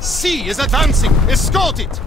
C is advancing! Escort it!